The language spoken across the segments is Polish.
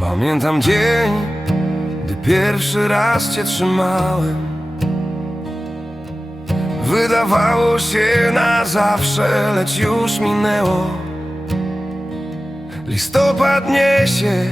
Pamiętam dzień, gdy pierwszy raz cię trzymałem. Wydawało się na zawsze, lecz już minęło. Listopad niesie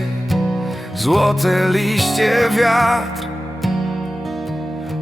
złote liście wiatr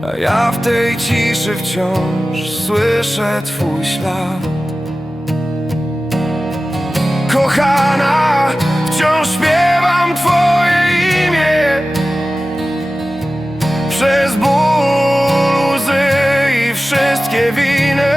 A ja w tej ciszy wciąż słyszę twój ślad. Kochana, winy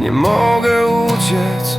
Nie mogę uciec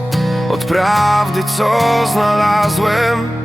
od prawdy, co znalazłem.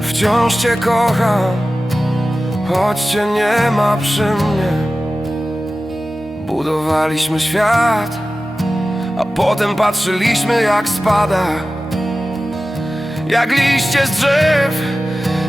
Wciąż cię kocham, choć cię nie ma przy mnie. Budowaliśmy świat a potem patrzyliśmy jak spada. Jak liście z drzew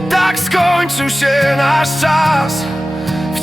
Tak skończył się nasz czas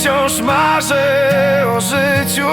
Wciąż marzę o życiu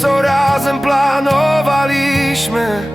Co razem planowaliśmy.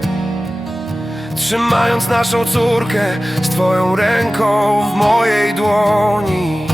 Trzymając naszą córkę Z twoją ręką w mojej dłoni.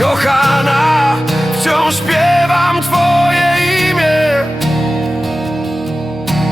Kochana, wciąż śpiewam twoje imię.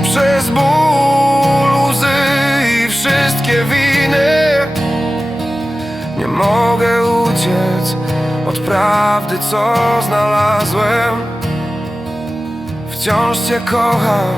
Przez ból, łzy i wszystkie winy Nie mogę uciec od prawdy, co znalazłem Wciąż cię kocham,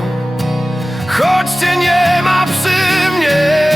choć cię nie ma przy mnie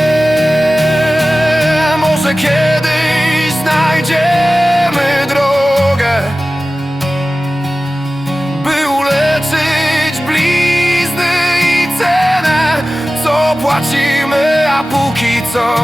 Może kiedyś znajdziemy drogę by uleczyć blizny i cenę, co płacimy, a póki co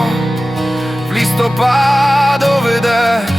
w listopadowy deszcz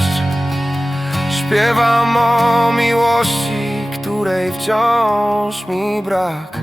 śpiewam o miłości, której wciąż mi brak.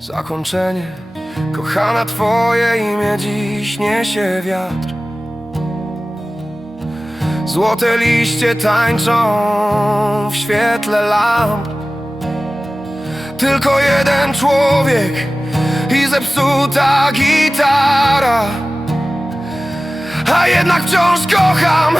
Zakończenie, kochana, twoje imię dziś niesie wiatr. Złote liście tańczą w świetle lamp Tylko jeden człowiek i zepsuta gitara A jednak wciąż kocham,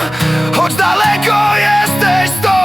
choć daleko jesteś stąd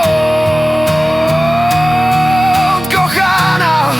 Kochana,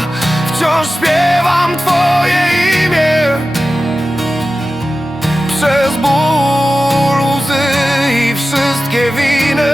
wciąż śpiewam twoje imię. Przez ból, łzy i wszystkie winy.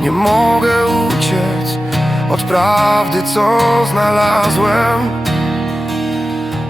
Nie mogę uciec od prawdy, co znalazłem.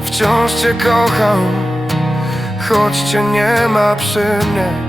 Wciąż cię kocham, choć cię nie ma przy mnie